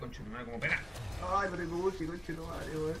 concha madre, como pena. Ay, no tengo ulti, conche no madre, weón.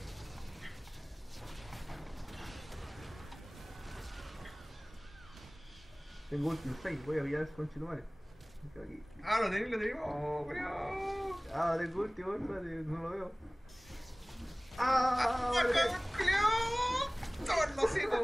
Tengo ulti en 6, voy a pillar ese conche no madre. Aquí. Ah, lo tenés, lo tenemos. Oh, culiao. Ah, tengo ulti, weón, no lo veo. Ah, ¡Ah, vale. cagón, culiao! ¡Toma los hijos!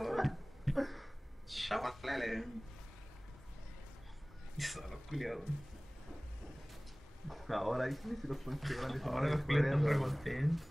Eso, los dicen si los se Ahora los culiados están recontentos.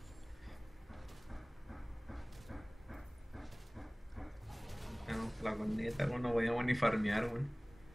No, la corneta, weón, no podíamos ni farmear, weón.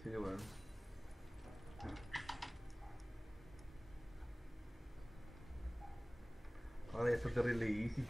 Sí, weón. Ahora ya está terrible easy.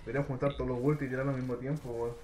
Deberíamos juntar todos los ultis y tirarlo al mismo tiempo, weón.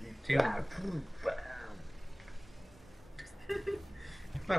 Y Sí, weón. ¡pum! ¡pam! La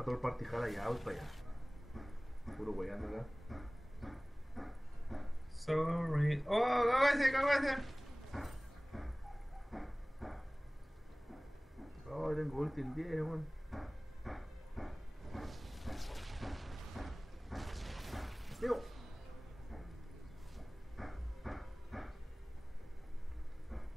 todo el party jala allá. Puro weyando acá. Sorry. Oh, cágase, cágase. Oh, tengo ulti en 10, weón. Digo.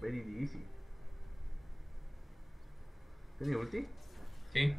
Very easy. ¿Tenía ulti? Sí.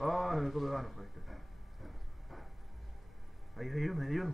Ah, no me copio gano, ahí está. Ahí hay uno, ahí hay uno.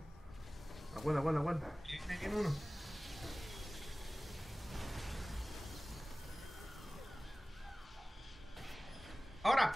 Aguanta, aguanta, aguanta. Viene bien uno. Ahora.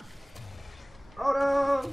¡Ahora!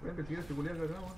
Voy a investigar este culiado acá, weón.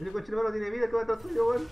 Este coche no tiene vida, que va a estar tuyo, weón.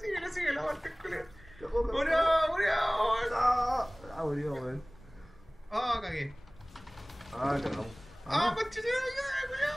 Síguelo, síguelo, aguanta el culero. ¡Murió, murió! ¡Ah! ¡Ah, murió, weón! ¡Ah, cagué! ¡Ah, cagamos! ¡Ah, ¡Ah! conchito, murió!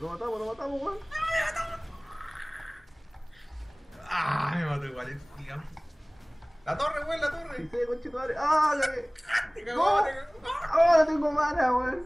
¡Lo matamos, lo matamos, weón! ¡Ah, me mató igual el culiao. ¡La torre, weón, la torre! ¡Sí, coche madre! ¡Ah, cagué! ¡Te cagó, ¡No! te cagó! ¡Ah, no tengo mana, weón!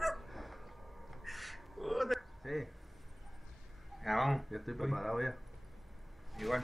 Puta. Sí, Ya, vamos. ya estoy preparado ya. Igual.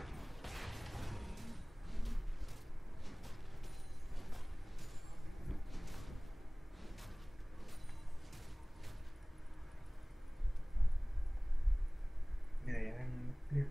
Mira, ya ven.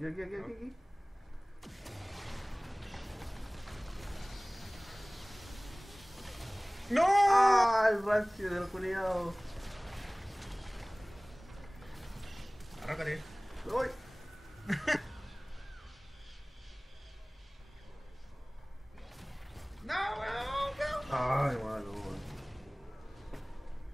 Aquí, aquí, aquí, aquí, aquí. ¡No! ¡Ah, el rancio del culiado! Arrácate. ¡Me voy!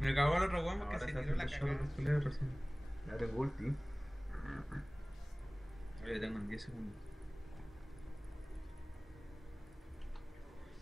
Me cagó el otro weón porque se tiró la cagada. Ya tengo ulti. Yo tengo en 10 segundos.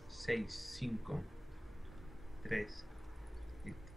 6, 5, 3. Listo.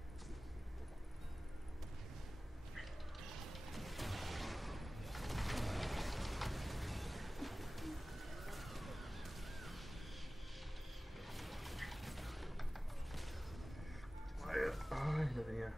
Ay, no tenía.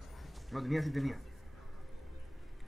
No tenía, sí tenía.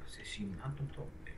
Asesinato tope.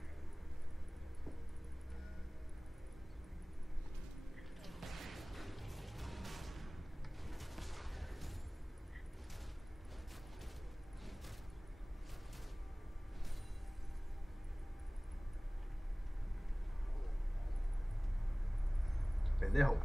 Pendejo.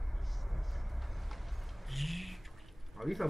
Avisa,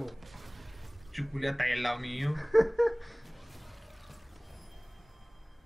po. Chuculia está ahí al lado mío.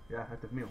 Ya, este es mío.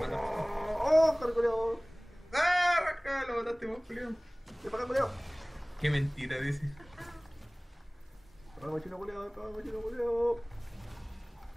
Mata. ¡Oh! ¡Corre, culiao! ¡Ah! Rasca, lo mataste vos, Julio. ¡Ven para acá, culiao! Qué mentira, dice. ¡Corre, cochino, culiao! ¡Corre, cochino, culiao!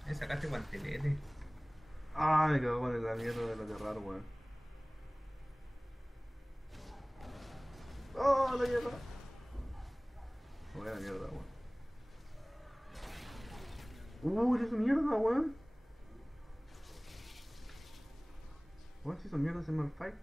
Me sacaste guantelete. Ah, me quedo con la mierda de la terrar, weón. ¡Oh, la mierda! Voy a la mierda, weón. ¡Uh, esa mierda, weón! Weón, si son mierdas en Malfight.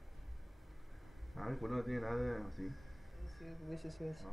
Ah, el culo no tiene nada de así. Sí, hubiese sido así.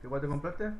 ¿Qué igual te compraste?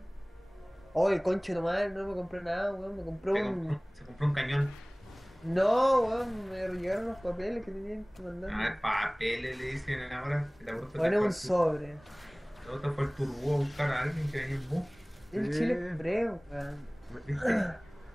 Oh, el concho nomás, no me compré nada, weón. Me compré Se un. compró, se compró un cañón. No, weón, me llegaron los papeles que tenían que mandar. Ah, papeles le dicen ahora. Bueno, un sobre. La otra fue el turbo a buscar a alguien que venía en bus. El Sí. Chile Express, weón.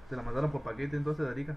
Te la mandaron por paquete entonces de Arica.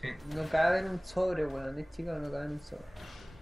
Sí. No cabe en un sobre, weón. Es chica, no cabe en un sobre.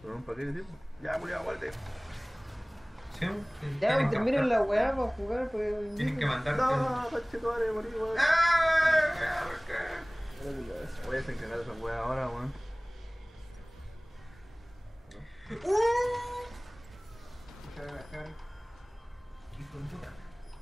Pero un paquete, tipo. Ya, culiao, vuelte. Sí, Ya, tienen pues que terminen mandar- la weá para jugar, pues. Tienen que mandarte. No, madre, morí, weón. ¡Ah! Voy a desencajar esa weá ahora, weón. Puta.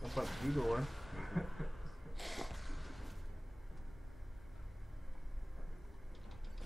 Un partido, weón.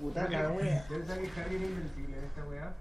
Puta la wea. Yo pensaba que Harry era invencible en esta weá.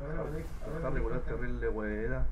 Ahora lo lo ves. terrible, weá.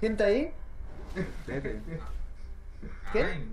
¿Quién está ahí? Tete. ¿Qué?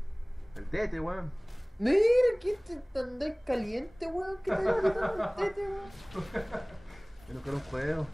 El tete, weón. Mira, ¿quién te andáis caliente, weón? ¿Qué te gritando el tete, weón? Que era un juego.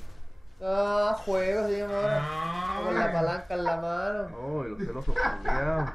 Ah, juegos, se llama ahora. Con la palanca en la mano. Oh, y los celosos culiados.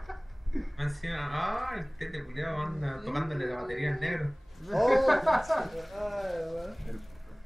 Encima, ay, el tete culiado anda tocándole la batería al negro. Oh, ay, weón. El,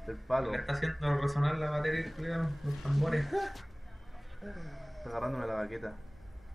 el palo. Le está haciendo resonar la batería culiado, los tambores. Está agarrándome la baqueta.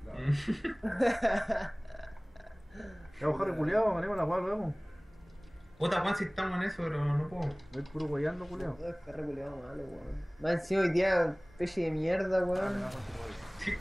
Mm. Ya, ojalá, culiado, ganemos la weá luego. Puta, Juan, si estamos en eso, pero no puedo. No hay puro weyando, culiado. Es que reculeado malo, weón. Más encima hoy día, peche de mierda, weón. Sí,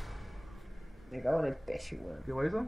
Me cago en el peche, weón. ¿Qué fue eso?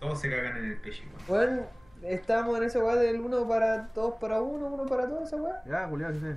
todos se cagan en el pecho, weón. Bueno, estábamos en esa weá del uno para todos para uno, uno para todos, esa weá. Ya, culiado, sí sé.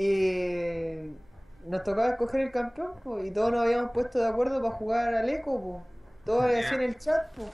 Y nos tocaba escoger el campeón, po, y todos nos habíamos puesto de acuerdo para jugar al eco, po. Todos Ya. así en el chat, po.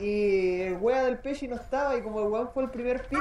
Y el wea del Pechi no estaba, y como el weón fue el primer pick,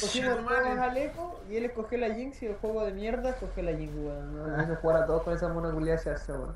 cogimos tu todos al eco, y él escogió la Jinx, y el juego de mierda escogió la Jinx, weón. No vamos a jugar a todos con esa monoculia se hace, weón.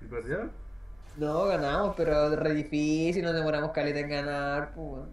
¿Y perdieron? No, ganamos, pero es re difícil, nos demoramos caleta en ganar, pues, weón.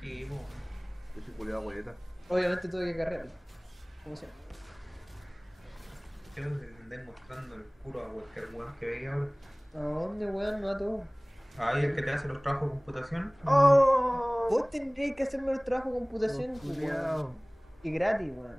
Sí, po. Yo soy culiado, weyeta. Obviamente tuve que carrear. ¿Cómo se llama? Creo que le andáis mostrando el culo a cualquier weón que veía ahora. ¿A dónde, weón? No a todos. Ahí el que te hace los trabajos de computación. ¡Oh! Vos tendríais que hacerme el trabajo de computación, Culiado. weón. Y gratis, weón.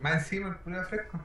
Más encima el culo fresco.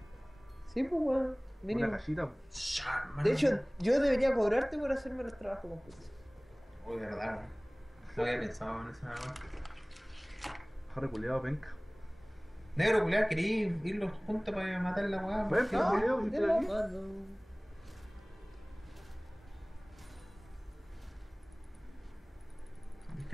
Sí, pues, weón. Una Mínimo. cachita. Ya, hermano. De hecho, yo debería cobrarte por hacerme los trabajos de computación. Uy, de verdad, weón. No había pensado en esa weón. Jarre culiado, penca. Negro culiado, quería ir los juntos para matar la weá. Pues, no, culiao,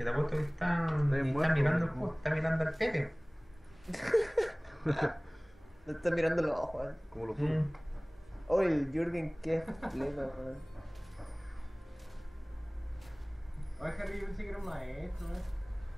Que te apuesto que está, está mirando está mirando al tete. Me estás mirando los ojos, weón. Como los Mm. Oh, el Jürgen, qué flema, weón. Ay, Harry, yo pensé que era un maestro, eh.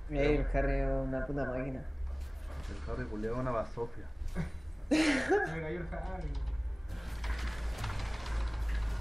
Mira, el Harry es una puta máquina. El Jarre culiado, una basofia. Me cayó el Harry.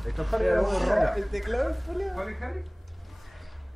Ahí está maraca. el teclado. ¿Cuál es Harry?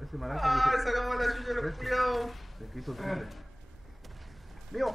Ese maraca Ah, que se- sacamos la chucha de los culiados. el que hizo el triple. ¡Mío!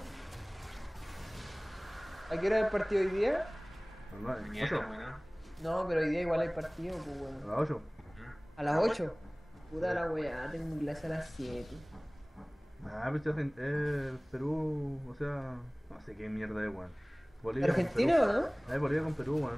¿A qué hora es el partido hoy día? No, no, weón. Pero hoy día igual hay partido, pues, A weón. las 8. A las 8. Puta la weá, tengo clase a las 7. Ah, pero si hacen eh, Perú, o sea, no sé qué mierda es, weón. Bolivia con ¿Argentina o Perú. no? Eh, Bolivia con Perú, weón.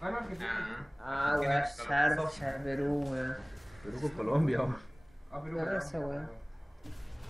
Ah, no, Argentina. Ah, weá, Sharcha, Perú, weón. Ah, ah, Perú con Colombia. Ah, Perú con esa weá.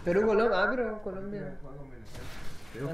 Perú Colombia, ah, pero Colombia. Perú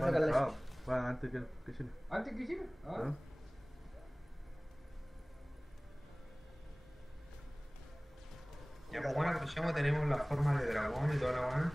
antes que Chile. ¿Antes que Chile? Ah. Ya, pues bueno, pues ya tenemos la forma de dragón y toda la buena.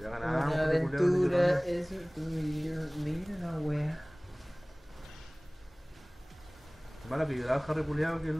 Ya ganamos. La aventura es tuya. Mala que lloraba Harry Culeado que el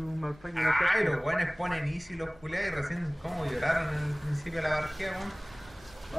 era Ay, los weones ponen easy los culiados y recién como lloraron al principio de la barquea, weón.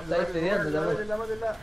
Está peleando, la wea. Mátela, mátela.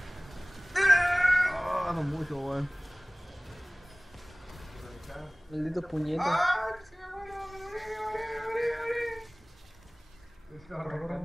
Ah, son muchos, weón. Malditos puñetas. ¡Ah! se me Corre, corre,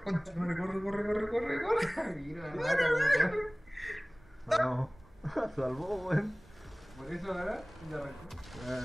corre, corre, corre, corre, corre. Mira. Vamos. Salvó, weón. Por eso ahora ya arrancó. Ah,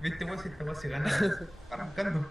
¿Viste, weón? Si esta weá se gana arrancando.